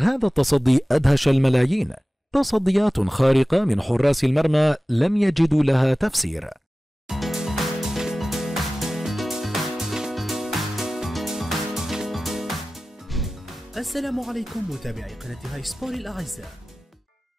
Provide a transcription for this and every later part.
هذا التصدي أدهش الملايين. تصديات خارقة من حراس المرمى لم يجدوا لها تفسير. السلام عليكم متابعي قناة هاي سبور الأعزاء.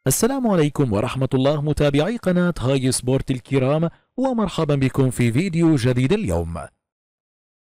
السلام عليكم ورحمة الله متابعي قناة هاي سبورت الكرام ومرحبا بكم في فيديو جديد اليوم.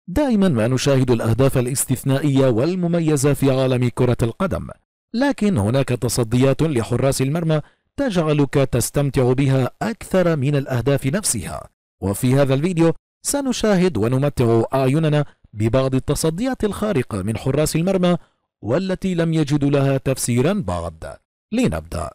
دائما ما نشاهد الأهداف الاستثنائية والمميزة في عالم كرة القدم. لكن هناك تصديات لحراس المرمى تجعلك تستمتع بها أكثر من الأهداف نفسها. وفي هذا الفيديو سنشاهد ونمتع أعيننا ببعض التصديات الخارقة من حراس المرمى والتي لم يجدوا لها تفسيرا بعد. لنبدأ.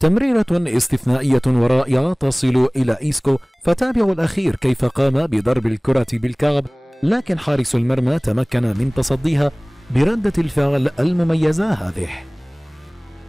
تمريرة استثنائية ورائعة تصل إلى إيسكو فتابعوا الأخير كيف قام بضرب الكرة بالكعب. لكن حارس المرمى تمكن من تصديها بردة الفعل المميزة هذه.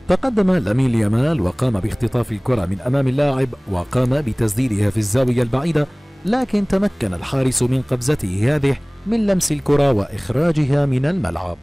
تقدم لامين يامال وقام باختطاف الكرة من أمام اللاعب وقام بتسديدها في الزاوية البعيدة لكن تمكن الحارس من قفزته هذه من لمس الكرة وإخراجها من الملعب.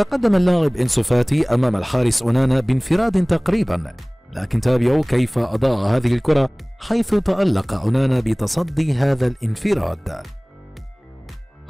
تقدم اللاعب إنسو فاتي أمام الحارس أونانا بانفراد تقريبا لكن تابعوا كيف أضاع هذه الكرة حيث تألق أونانا بتصدي هذا الانفراد.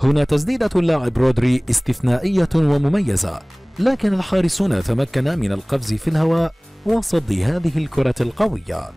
هنا تسديدة اللاعب رودري استثنائية ومميزة لكن الحارس هنا تمكن من القفز في الهواء وصد هذه الكرة القوية.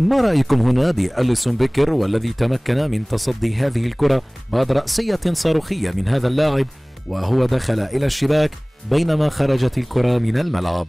ما رأيكم هنا بأليسون بيكر والذي تمكن من تصدي هذه الكرة بعد رأسية صاروخية من هذا اللاعب وهو دخل إلى الشباك بينما خرجت الكرة من الملعب.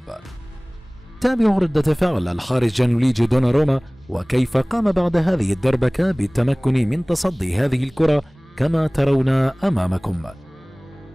تابعوا ردة فعل الحارس جانوليجي دوناروما وكيف قام بعد هذه الدربكة بالتمكن من تصدي هذه الكرة كما ترون أمامكم.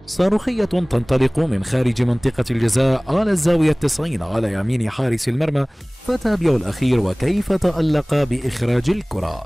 صاروخية تنطلق من خارج منطقة الجزاء على الزاوية التسعين على يمين حارس المرمى فتابعوا الأخير وكيف تألق بإخراج الكرة.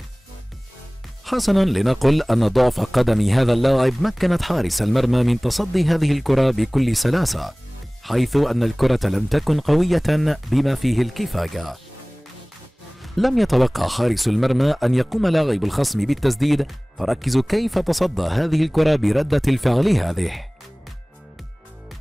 حسنا لنقل أن ضعف قدم هذا اللاعب مكنت حارس المرمى من تصدي هذه الكرة بكل سلاسة حيث أن الكرة لم تكن قوية بما فيه الكفاية لم يتوقع حارس المرمى أن يقوم لاعب الخصم بالتسديد فركزوا كيف تصدى هذه الكرة بردة الفعل هذه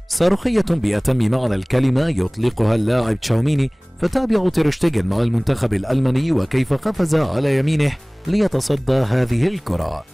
صاروخية بأتم معنى الكلمة يطلقها اللاعب تشاوميني فتابعوا تيرشتيجن مع المنتخب الألماني وكيف قفز على يمينه. ليتصدى هذه الكرة.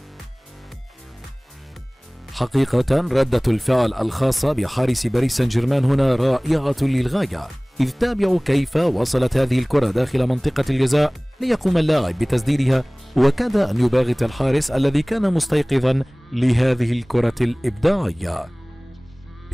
حقيقة ردة الفعل الخاصة بحارس باريس سان جيرمان هنا رائعة للغاية إذ تابعوا كيف وصلت هذه الكرة داخل منطقة الجزاء ليقوم اللاعب بتسديدها وكاد أن يباغت الحارس الذي كان مستيقظا لهذه الكرة الإبداعية.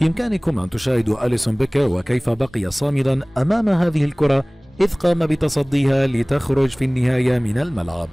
بإمكانكم أن تشاهدوا أليسون بيكر وكيف بقي صامدا أمام هذه الكرة إذ قام بتصديها لتخرج في النهاية من الملعب.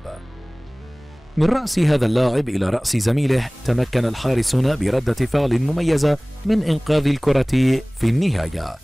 من رأس هذا اللاعب إلى رأس زميله تمكن الحارس هنا بردة فعل مميزة من إنقاذ الكرة في النهاية.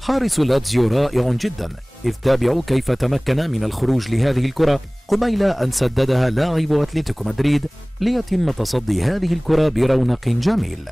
حارس لاتزيو رائع جدا إذ تابعوا كيف تمكن من الخروج لهذه الكرة. قبيل أن سددها لاعب أتلتيكو مدريد ليتم تصدي هذه الكرة برونق جميل.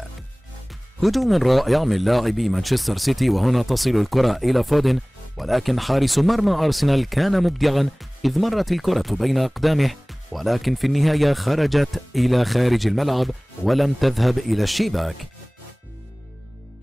هجوم رائع من لاعبي مانشستر سيتي وهنا تصل الكرة إلى فودن. ولكن حارس مرمى أرسنال كان مبدعا إذ مرت الكرة بين أقدامه. ولكن في النهاية خرجت إلى خارج الملعب ولم تذهب إلى الشباك.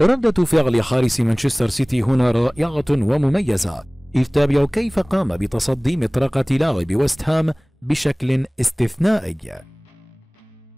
ردة فعل حارس مانشستر سيتي هنا رائعة ومميزة. إذ تابعوا كيف قام بتصدي مطرقة لاعب ويست هام بشكل استثنائي.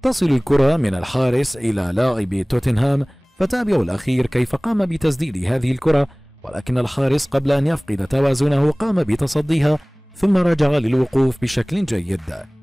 تصل الكرة من الحارس إلى لاعب توتنهام فتابعوا الأخير كيف قام بتسديد هذه الكرة ولكن الحارس قبل أن يفقد توازنه قام بتصديها ثم رجع للوقوف بشكل جيد.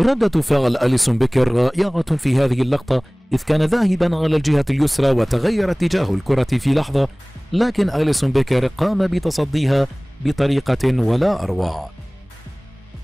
ردة فعل أليسون بيكر رائعة في هذه اللقطة إذ كان ذاهبا على الجهة اليسرى وتغير اتجاه الكرة في لحظة لكن أليسون بيكر قام بتصديها بطريقة ولا أروع.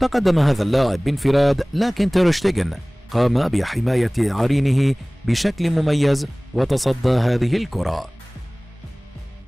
تقدم هذا اللاعب بانفراد لكن تيرشتيجن قام بحماية عرينه بشكل مميز وتصدى هذه الكرة.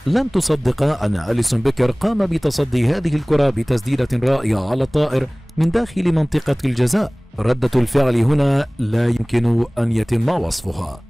لن تصدق أن أليسون بيكر قام بتصدي هذه الكرة بتسديدة رائعة على الطائر من داخل منطقة الجزاء. ردة الفعل هنا لا يمكن أن يتم وصفها.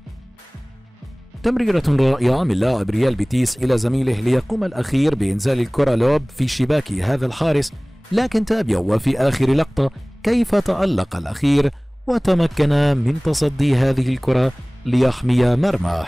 تمريرة رائعة من لاعب ريال بيتيس إلى زميله ليقوم الأخير بإنزال الكرة lob في شباك هذا الحارس لكن تابعوا وفي آخر لقطة كيف تألق الأخير وتمكن من تصدي هذه الكرة ليحمي مرماه.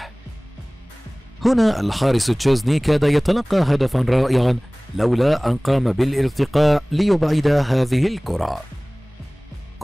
هنا الحارس تشيزني كاد يتلقى هدفا رائعا لولا أن قام بالارتقاء ليبعد هذه الكرة.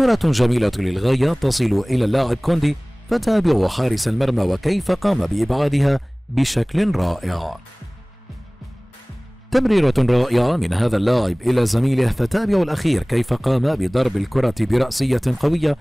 كرة جميلة للغاية تصل إلى اللاعب كوندي فتابعوا حارس المرمى وكيف قام بإبعادها بشكل رائع. تمريرة رائعة من هذا اللاعب إلى زميله فتابعوا الأخير كيف قام بضرب الكرة برأسية قوية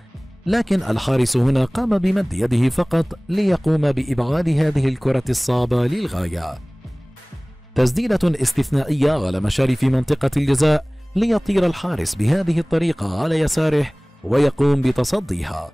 لكن الحارس هنا قام بمد يده فقط ليقوم بإبعاد هذه الكرة الصعبة للغاية. تسديدة استثنائية على مشارف منطقة الجزاء ليطير الحارس بهذه الطريقة على يساره ويقوم بتصديها.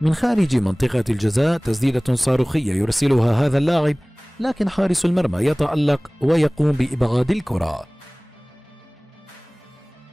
من خارج منطقة الجزاء تسديدة صاروخية يرسلها هذا اللاعب لكن حارس المرمى يتألق ويقوم بإبعاد الكرة.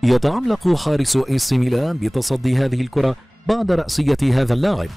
يتعلق حارس إي ميلان بتصدي هذه الكرة بعد رأسية هذا اللاعب.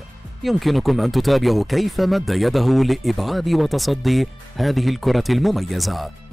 يمكنكم أن تتابعوا كيف مد يده لإبعاد وتصدي هذه الكرة المميزة.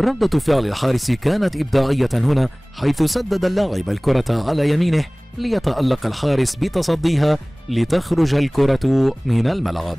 ردة فعل الحارس كانت إبداعية هنا حيث سدد اللاعب الكرة على يمينه ليتألق الحارس بتصديها لتخرج الكرة من الملعب.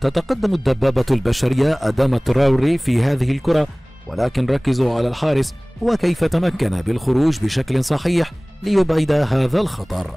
تتقدم الدبابة البشرية أدام تراوري في هذه الكرة ولكن ركزوا على الحارس وكيف تمكن بالخروج بشكل صحيح ليبعد هذا الخطر.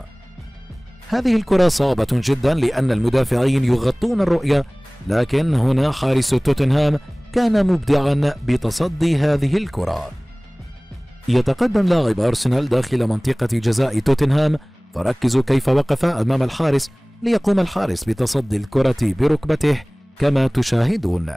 هذه الكرة صعبة جدا لأن المدافعين يغطون الرؤية لكن هنا حارس توتنهام كان مبدعا بتصدي هذه الكرة. يتقدم لاعب أرسنال داخل منطقة جزاء توتنهام فركزوا كيف وقف أمام الحارس ليقوم الحارس بتصدي الكرة بركبته كما تشاهدون.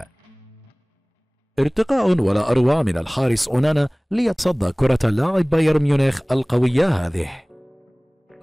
ارتقاء ولا أروع من الحارس أونانا ليتصدى كرة اللاعب بايرن ميونخ القوية هذه.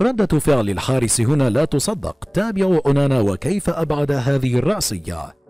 ردة فعل الحارس هنا لا تصدق. تابعوا أونانا وكيف أبعد هذه الرأسية؟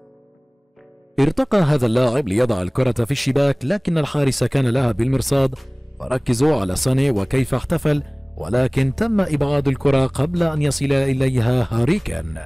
ارتقى هذا اللاعب ليضع الكرة في الشباك لكن الحارس كان لها بالمرصاد. فركزوا على ساني وكيف احتفل ولكن تم إبعاد الكرة قبل أن يصل إليها هاريكن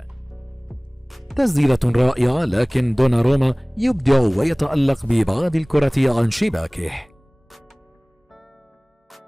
تسديدة رائعة لكن دوناروما يبدع ويتألق بإبعاد الكرة عن شباكه.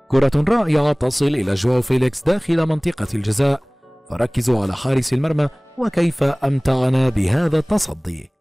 كرة رائعة تصل إلى جواو فيليكس داخل منطقة الجزاء. فركزوا على حارس المرمى وكيف أمتعنا بهذا التصدي.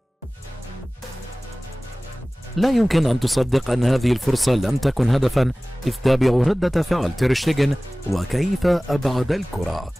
لا يمكن أن تصدق أن هذه الفرصة لم تكن هدفا. إذ تابعوا ردة فعل تيرشتيجن وكيف أبعد الكرة؟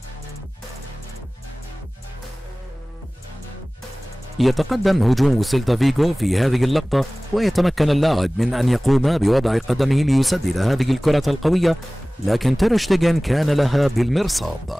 يتقدم هجوم سيلتا فيغو في هذه اللقطة ويتمكن اللاعب من أن يقوم بوضع قدمه ليسدد هذه الكرة القوية لكن تيرشتيجن كان لها بالمرصاد.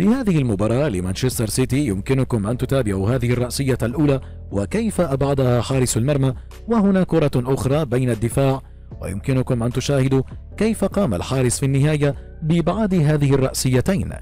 في هذه المباراة لمانشستر سيتي يمكنكم أن تتابعوا هذه الرأسية الأولى وكيف أبعدها حارس المرمى؟ وهنا كرة أخرى بين الدفاع ويمكنكم أن تشاهدوا كيف قام الحارس في النهاية بإبعاد هذه الرأسيتين.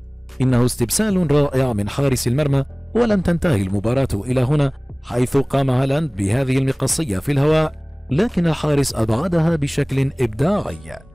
إنه استبسال رائع من حارس المرمى ولم تنتهي المباراة إلى هنا حيث قام هالاند بهذه المقصية في الهواء لكن الحارس أبعدها بشكل إبداعي.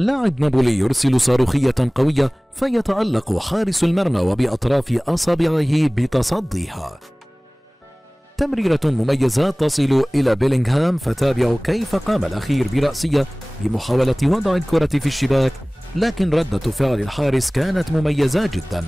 لاعب نابولي يرسل صاروخية قوية فيتألق حارس المرمى وبأطراف أصابعه بتصديها. تمريرة مميزة تصل إلى بيلينغهام فتابعوا كيف قام الأخير برأسية بمحاولة وضع الكرة في الشباك لكن ردة فعل الحارس كانت مميزة جدا.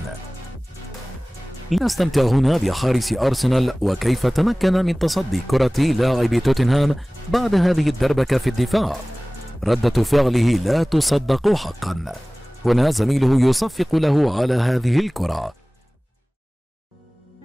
نستمتع هنا بحارس أرسنال وكيف تمكن من تصدي كرة لاعب توتنهام بعد هذه الدربكة في الدفاع؟ ردة فعله لا تصدق حقا. هنا زميله يصفق له على هذه الكرة.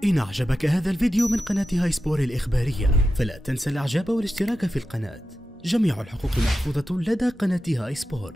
إن أعجبك هذا الفيديو من قناة هاي سبور الإخبارية فلا تنسى الإعجاب والاشتراك في القناة. جميع الحقوق محفوظة لدى قناة هاي سبور.